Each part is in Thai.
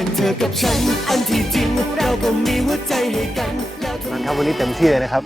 กันเธอกับฉัน อันที่จริงเราก็มีหัวใจให้กันแล้วทำไมครับวันนี้เต็มที่เลยนะครับ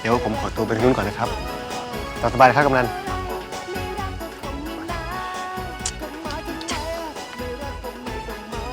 เดี๋ยวผมขอตัวไปที่นู้นก่อนนะครับตามสบายนะครับกำนัน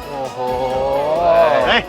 โอ้โห เฮ้ย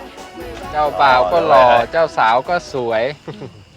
เจ้าบ่าวก็หล่อ เจ้าสาวก็สวย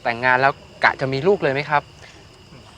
แต่งงานแล้วกะจะมีลูกเลยไหมครับ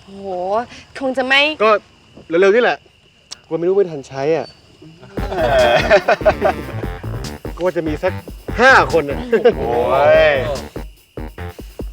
โห คงจะไม่ ก็เร็วๆนี่แหละกลัวไม่รู้ไม่ทันใช้อะ ก็ว่าจะมีสักห้าคนอะโอ้ย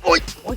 โอ๊ยโอ๊ย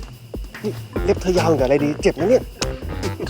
นี่เล็บเธอยาวตั้งแต่อะไรดี เจ็บนะเนี่ย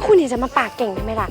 คุณอยากจะมาปากเก่งได้ไหมล่ะ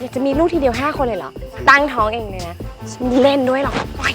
อยากจะมีลูกทีเดียวห้าคนเลยเหรอ ตั้งท้องเองเลยนะฉันเล่นด้วยเหรอโอ๊ย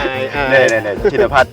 อายอาย เน่เน่เน่ธินพัฒน์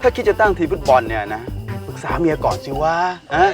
ถ้าคิดจะตั้งทีมฟุตบอลเนี่ยนะปรึกษาเมียก่อนสิวะฮะ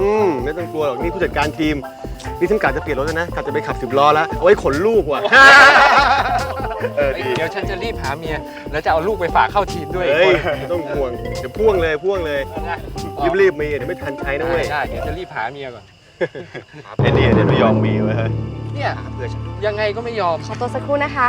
อืมไม่ต้องกลัวหรอกนี่ผู้จัดการทีม นี่ฉันกะจะเปลี่ยนรถแล้วนะกะจะไปขับสิบล้อแล้วเอาไว้ขนลูกว่ะ เออดี เดี๋ยวฉันจะรีบหาเมีย แล้วจะเอาลูกไปฝากเข้าทีมด้วยเฮ้ยไม่ต้องห่วง เดี๋ยวพ่วงเลยพ่วงเลย นะรีบรีบๆมีเดี๋ยวไม่ทันใช้นะเว้ยได้เดี๋ยวจะรีบหาเมียก่อน ไอ้นี่เดี๋ยวไม่ยอมมีเว้ยเฮ้ย เนี่ยยังไงก็ไม่ยอมขอตัวสักครู่นะคะ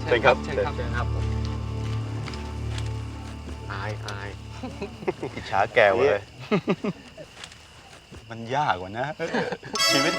เชิญครับ เชิญครับเชิญครับอายอายอิจฉาแกเว้ย มันยากกว่านะ ชีวิต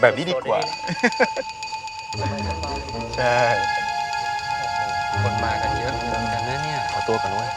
แบบนี้ดีกว่า ใช่คนมากันเยอะเหมือนกันนะเนี่ยขอตัวก่อนเว้ย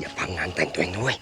อย่าพังงานแต่งตัวเองนะเว้ย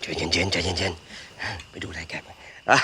ใจเย็นๆใจเย็นๆไปดูแลแขกไปอ่า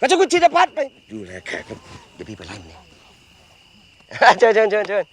ก็จะคุณจิตรพัฒน์ไปดูแลแขกครับเดี๋ยวพี่ไปไล่มันเองเชิญเชิญเชิญเชิญ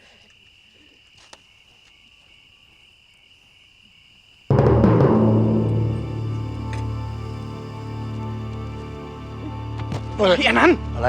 พี่อันนั้นอะไร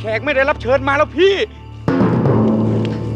แขกไม่ได้รับเชิญมาแล้วพี่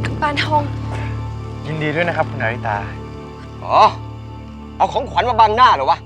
คุณปานทอง ยินดีด้วยนะครับคุณนาริตา อ๋อ เอาของขวัญมาบังหน้าเหรอวะ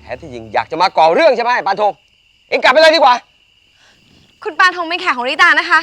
แท้ที่จริงอยากจะมาก่อเรื่องใช่ไหมปานธงเอ็งกลับไปเลยดีกว่า คุณปานทองเป็นแขกของริตานะคะ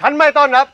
ฉันไม่ต้อนรับ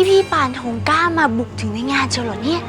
นี่พี่ปานทงกล้ามาบุกถึงในงานเชียวเหรอเนี่ย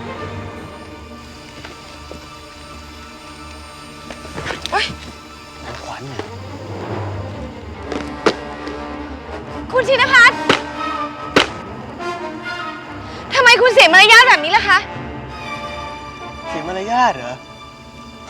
ขวัญเนี่ยคุณชินพัฒน์ทำไมคุณเสียมารยาทแบบนี้ล่ะคะ เสียมารยาทเหรอ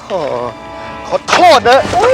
ขอขอโทษนะอุ๊ย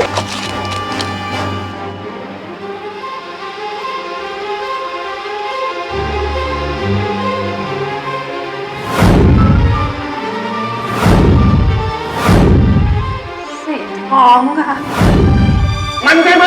มันใช่ไหม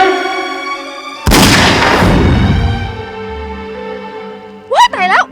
ว้าตายแล้ว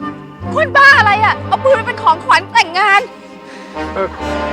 คุณบ้าอะไรอะ เอาปืนมาเป็นของขวัญแต่งงาน เออ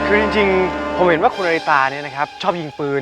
คือจริงๆ ผมเห็นว่าคุณนาริตาเนี่ยนะครับ ชอบยิงปืน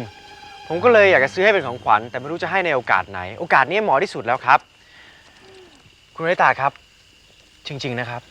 ผมก็เลยอยากจะซื้อให้เป็นของขวัญ แต่ไม่รู้จะให้ในโอกาสไหน โอกาสนี้เหมาะที่สุดแล้วครับ คุณนาริตาครับ จริง ๆนะครับ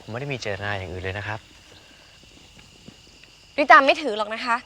ผมไม่ได้มีเจตนาอย่างอื่นเลยนะครับ ริตาไม่ถือหรอกนะคะ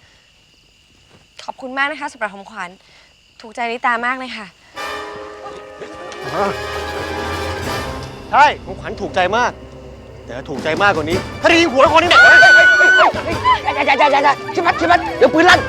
ขอบคุณมากนะคะสำหรับของขวัญ ถูกใจริตามากเลยค่ะ ใช่ของขวัญถูกใจมาก แต่ถูกใจมากกว่านี้ถ้าด้ยิงหัวคนนี้หมดอย่าอย่าอย่าอย่าชิบัตชิบัตเดี๋ยวปืนลั่น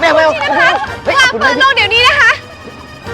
แม่ไม่เอาเอาปืนวางปืนลงเดี๋ยวนี้นะคะ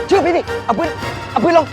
เชื่อพี่ดิเอาปืนเอาปืนลง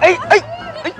เอ้ยเอ้ยเอ้ย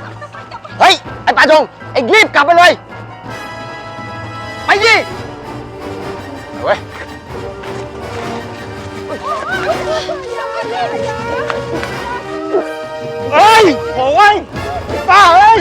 เฮ้ยไอ้ปาจงไอ้รีบกลับไปเลย ไปดิเว้ยเฮ้ยโอ้ยป้าเฮ้ย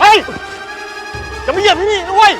เฮ้ยจะไม่เหยียบที่นี่นะเว้ย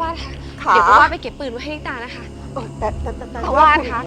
วาดค่ะเดี๋ยวป้าวาดไปเก็บปืนไว้ให้ลิตานะคะป้าวาดคะ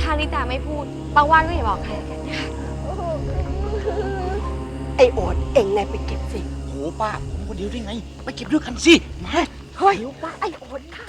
ถ้าลิตาไม่พูดป้าวาดก็อย่าบอกใครกันนะคะ ไอ้โอดเองนายไปเก็บสิโห โอป้าผมคนเดียวได้ไง ไปเก็บด้วยกันสิมาเฮ้ยป้าไอ้โอนค่ะ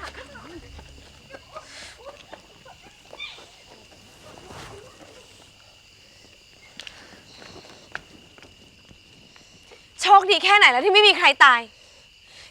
โชคดีแค่ไหนแล้วที่ไม่มีใครตาย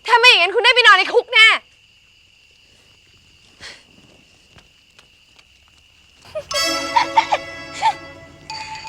ถ้าไม่อย่างนั้นคุณได้ไปนอนในคุกแน่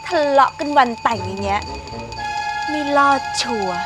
ทะเลาะกันวันแต่งอย่างเงี้ยไม่รอดชัวร์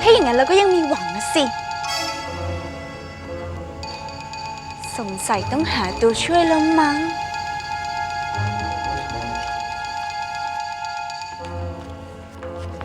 ถ้าอย่างนั้นเราก็ยังมีหวังนะสิ สงสัยต้องหาตัวช่วยแล้วมั้ง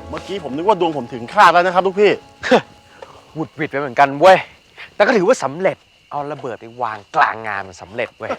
เมื่อกี้ผมนึกว่าดวงผมถึงคาดแล้วนะครับลูกพี่ หวุดหวิดไปเหมือนกันเว้ย แต่ก็ถือว่าสำเร็จ เอาระเบิดไปวางกลางงานมันสำเร็จเว้ย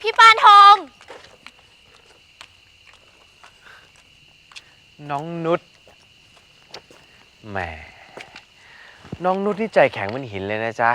พี่ปานทอง น้องนุช แหมน้องนุชนี่ใจแข็งเหมันหินเลยนะจ๊ะ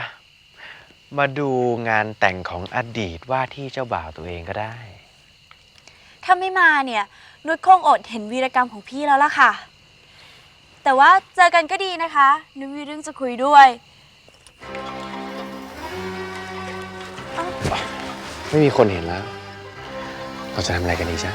มาดูงานแต่งของอดีตว่าที่เจ้าบ่าวตัวเองก็ได้ ถ้าไม่มาเนี่ย นุชคงอดเห็นวีรกรรมของพี่แล้วล่ะค่ะ แต่ว่าเจอกันก็ดีนะคะ นุชมีเรื่องจะคุยด้วย ไม่มีคนเห็นแล้ว เราจะทำอะไรกันดีจ๊ะ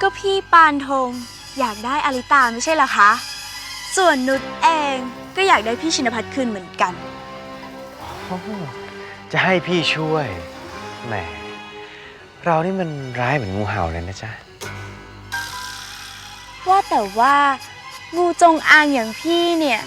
ก็พี่ปานธง อยากได้อาริตาไม่ใช่เหรอคะ ส่วนนุชเองก็อยากได้พี่ชินพัฒน์คืนเหมือนกันจะให้พี่ช่วย แหม เรานี่มันร้ายเหมือนงูเห่าเลยนะจ๊ะ ว่าแต่ว่างูจงอางอย่างพี่เนี่ย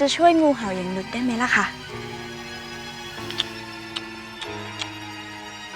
จะช่วยงูเห่าอย่างนุชได้ไหมล่ะคะ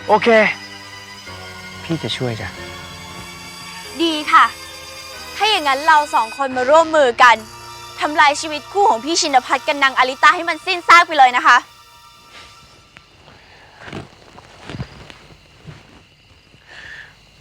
โอเค พี่จะช่วยจ้ะ ดีค่ะ ถ้าอย่างนั้นเราสองคนมาร่วมมือกันทำลายชีวิตคู่ของพี่ชินพัฒน์กับนางอาริตาให้มันสิ้นซากไปเลยนะคะ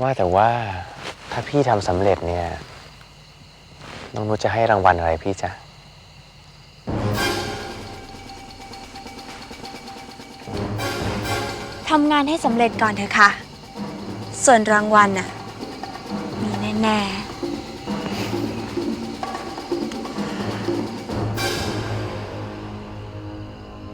ว่าแต่ว่าถ้าพี่ทำสำเร็จเนี่ยน้องนุชจะให้รางวัลอะไรพี่จ๊ะ ทำงานให้สำเร็จก่อนเถอะค่ะ ส่วนรางวัลน่ะ มีแน่ ๆ